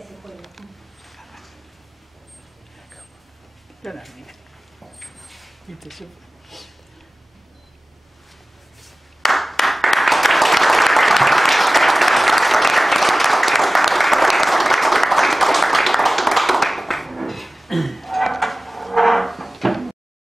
juego.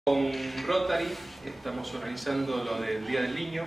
Con Rotary estamos organizando lo del Día del Niño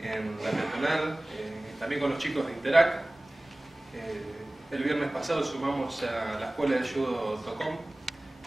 en la peatonal, eh, también con los chicos de Interac. Eh, el viernes pasado sumamos a la escuela de judo Tocom,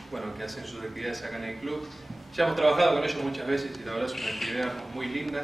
bueno, que hacen sus actividades acá en el club. Ya hemos trabajado con ellos muchas veces y la verdad es una actividad muy linda.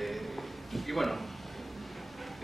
Eh, y bueno,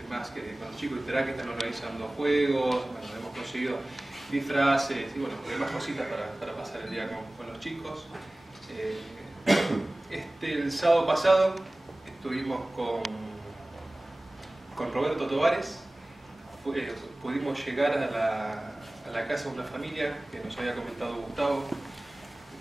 más que con los chicos de Interac están organizando juegos, bueno, hemos conseguido disfraces y bueno, demás cositas para, pasar el día con, los chicos. Eh, este, el sábado pasado estuvimos con, con Roberto Tovares, eh, pudimos llegar a la, a la casa de una familia que nos había comentado Gustavo,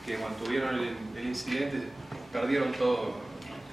que cuando tuvieron el, incidente perdieron todo,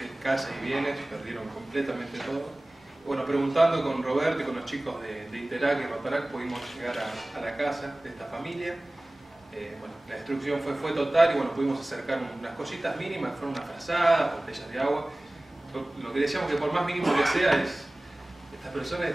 eh, casa y bienes, perdieron completamente todo. Bueno, preguntando con Roberto y con los chicos de, Interac y Rotarac pudimos llegar a, la casa de esta familia. Eh, bueno, la destrucción fue, fue total y bueno, pudimos acercar unas cositas mínimas, fueron unas frazadas, botellas de agua. Lo que decíamos que por más mínimo que sea es, estas personas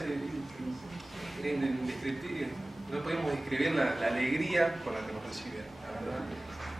eh, no podíamos describir la, alegría con la que nos recibieron, la verdad.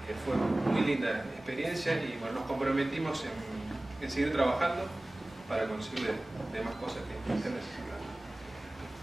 que fue muy linda experiencia y bueno, nos comprometimos en, en seguir trabajando para conseguir demás cosas que estén necesitando.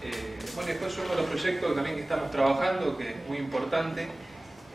Eh, bueno, después uno de los proyectos también que estamos trabajando, que es muy importante,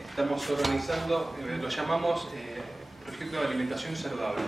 estamos organizando, eh, lo llamamos eh, Proyecto de Alimentación Saludable.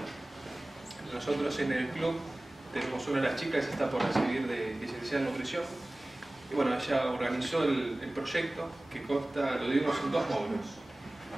Nosotros en el club tenemos una de las chicas que está por recibir de licenciada en nutrición. Y bueno, ella organizó el, proyecto que consta, lo dividimos en dos módulos.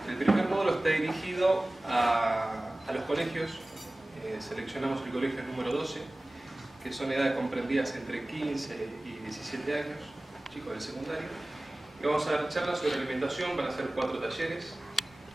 El primer módulo está dirigido a, a los colegios, eh, seleccionamos el colegio número 12, que son edades comprendidas entre 15 y 17 años, chicos del secundario. Y vamos a dar charlas sobre alimentación, van a ser cuatro talleres.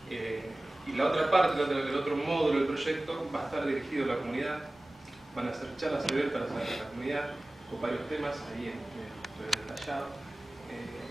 Eh, y la otra parte, el otro, el otro módulo del proyecto, va a estar dirigido a la comunidad. Van a ser charlas abiertas a la comunidad con varios temas ahí en, en, detallado. Eh,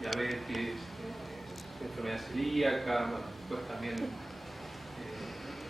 diabetes, eh, enfermedad celíaca, pues también eh,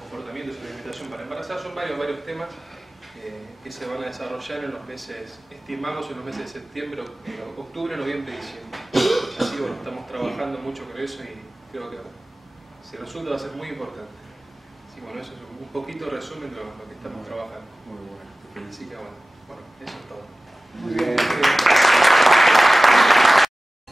comportamientos de alimentación para embarazar. Son varios, varios temas eh, que se van a desarrollar en los meses, estimamos en los meses de septiembre, octubre, noviembre y diciembre. Así bueno, estamos trabajando mucho con eso y creo que si resulta va a ser muy importante. Así bueno, eso es un poquito resumen de lo, lo que estamos trabajando. Muy bueno. Así que bueno, bueno, eso es todo. Muy bien.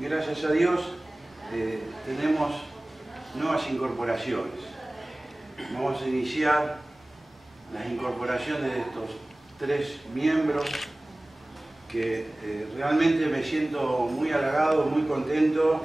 Gracias a Dios eh, tenemos nuevas incorporaciones. Vamos a iniciar las incorporaciones de estos tres miembros que eh, realmente me siento muy halagado, muy contento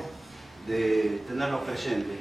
de tenerlos presentes.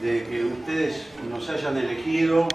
De que ustedes nos hayan elegido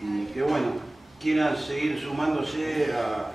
y que bueno, quieran seguir sumándose a,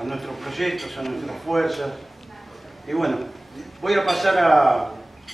a nuestros proyectos, a nuestras fuerzas. Y bueno, voy a pasar a,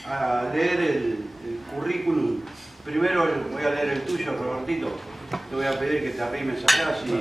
a leer el, el currículum. Primero voy a leer el tuyo, Robertito. Te voy a pedir que te arrimes acá, si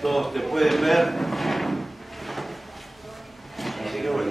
todos te pueden ver. Así que bueno,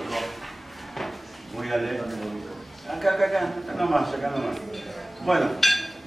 voy a leer. Acá, acá, acá, acá nomás, acá nomás. Bueno,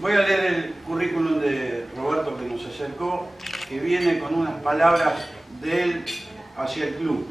voy a leer el currículum de Roberto que nos acercó, que viene con unas palabras de él hacia el club.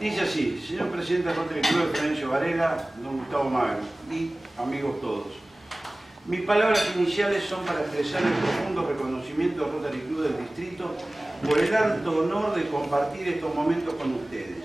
Dice así, señor presidente del Rotary Club de Florencio Varela, don Gustavo Magno y amigos todos. Mis palabras iniciales son para expresar el profundo reconocimiento al Rotary Club del Distrito por el alto honor de compartir estos momentos con ustedes.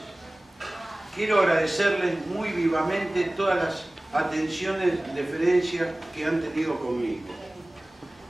Quiero agradecerles muy vivamente todas las atenciones, deferencias que han tenido conmigo.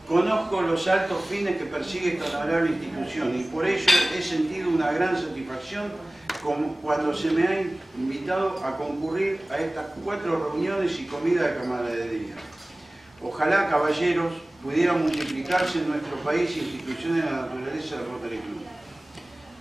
Conozco los altos fines que persigue esta honorable institución y por ello he sentido una gran satisfacción cuando se me ha invitado a concurrir a estas cuatro reuniones y comida de camaradería. Ojalá, caballeros, pudieran multiplicarse en nuestro país instituciones de la naturaleza del Rotary Club,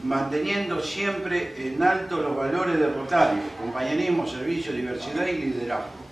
manteniendo siempre en alto los valores del Rotario, compañerismo, servicio, diversidad y liderazgo.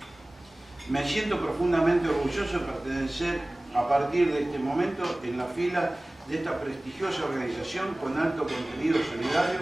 Me siento profundamente orgulloso de pertenecer a partir de este momento en la fila de esta prestigiosa organización con alto contenido solidario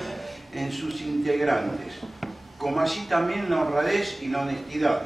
en sus integrantes, como así también la honradez y la honestidad,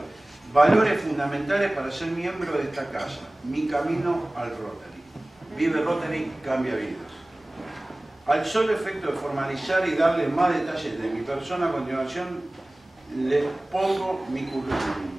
valores fundamentales para ser miembro de esta casa, mi camino al Rotary. Vive Rotary, cambia vidas. Al solo efecto de formalizar y darle más detalles de mi persona, a continuación les pongo mi currículum.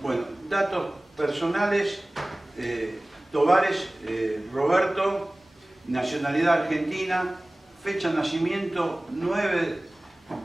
Bueno, datos personales, eh, Tovares eh, Roberto, nacionalidad argentina, fecha de nacimiento 9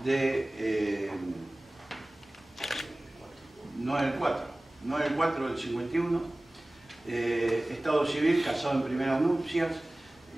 de... Eh, 9 del 4, 9 del 4 del 51, eh, estado civil, casado en primeras nupcias,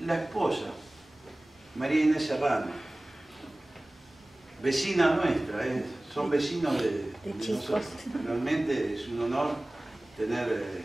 la esposa, María Inés Serrano, vecina nuestra, eh, son vecinos de, De nosotros. Realmente es un honor tener eh,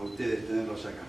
a ustedes tenerlos acá.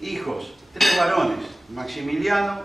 Hijos, tres varones, Maximiliano,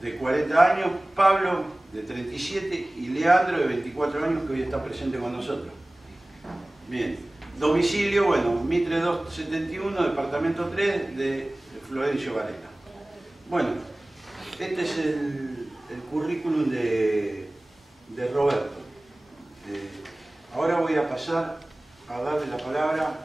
de 40 años, Pablo, de 37, y Leandro, de 24 años, que hoy está presente con nosotros. Bien. Domicilio, bueno, Mitre 271, departamento 3, de Florencio Varela. Bueno, este es el, currículum de, de Roberto. Eh, ahora voy a pasar a darle la palabra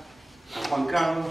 a Juan Carlos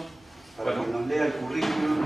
para Bueno. que nos lea el currículum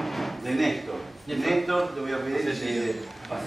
de Néstor. Néstor. Te voy a pedir que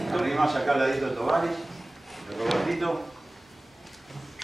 te arrimas acá al ladito de Tovares, de Robertito.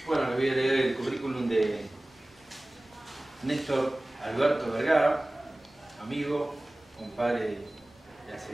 Bueno, les voy a leer el currículum de Néstor Alberto Vergara, amigo, compadre de hace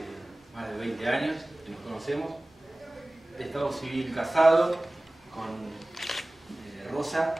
más de 20 años que nos conocemos, de estado civil casado con eh, Rosa,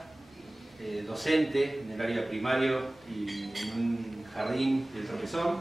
eh, docente en el área primario y en un jardín del tropezón.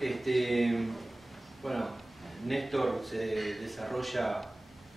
Este, bueno, Néstor se desarrolla,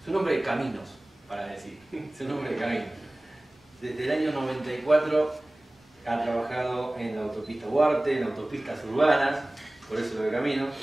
es un hombre de caminos, para decir, es un hombre de caminos. Desde el año 94 ha trabajado en la autopista Huarte, en autopistas urbanas, por eso lo de caminos,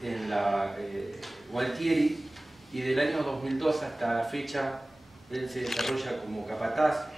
en la eh, Gualtieri, y del año 2002 hasta la fecha él se desarrolla como capataz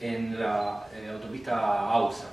en la autopista AUSA.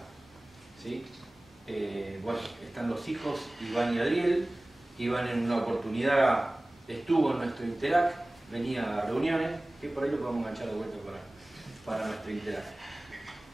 ¿sí? Eh, bueno, están los hijos, Iván y Adriel. Iván en una oportunidad estuvo en nuestro Interac, venía a reuniones, que por ahí lo podemos enganchar de vuelta para, para nuestro Interac.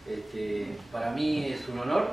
Este, para mí es un honor,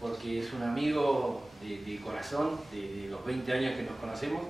porque es un amigo de, corazón, de, los 20 años que nos conocemos,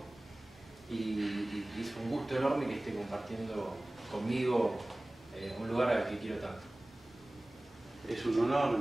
y es un gusto enorme que esté compartiendo conmigo eh, un lugar al que quiero tanto. Es un honor.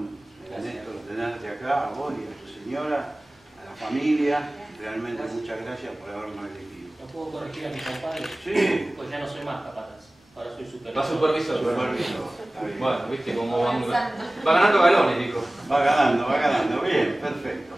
Néstor, tenerte acá, a vos y a tu señora, a la familia. Realmente muchas gracias por habernos elegido. ¿No puedo corregir a mi compadre? Sí. Pues ya no soy más capataz, ahora soy supervisor. Va supervisor. Supervisor. Bueno, viste cómo van. Va ganando galones, dijo. Va ganando, va ganando. Bien, perfecto.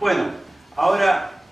Bueno, ahora,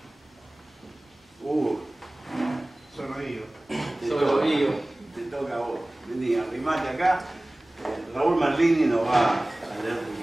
Hugo, Sonrío. te, Sobre toca, Bolívar. te toca a vos. Vení, arrimate acá. Merlini nos va a leer tu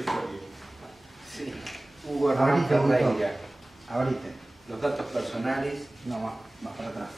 historia. Sí. Hugo Hernán Ahorita. Ahorita. Los datos personales. No, más, más para atrás.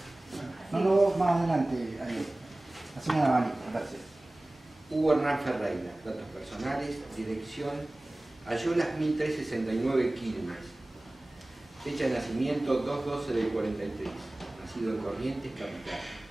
No, no, más adelante. Ahí. Hacemos un abanico, gracias. Hugo Hernán Ferreira. Datos personales. Dirección. Ayolas 1369 Quilmes. Fecha de nacimiento 212 del 43. Nacido en Corrientes, capital.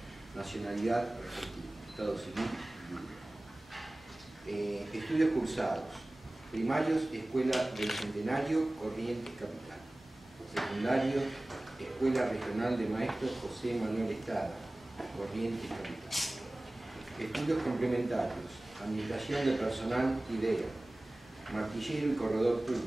Nacionalidad. Estado civil. Eh, estudios cursados. Primarios, Escuela del Centenario, Corrientes, capital. Secundario, Escuela Regional de Maestros José Manuel Estrada, Corrientes, capital. Estudios complementarios. Administración de personal, IDEA. Martillero y corredor público,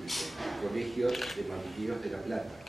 Colegio de Martilleros de La Plata,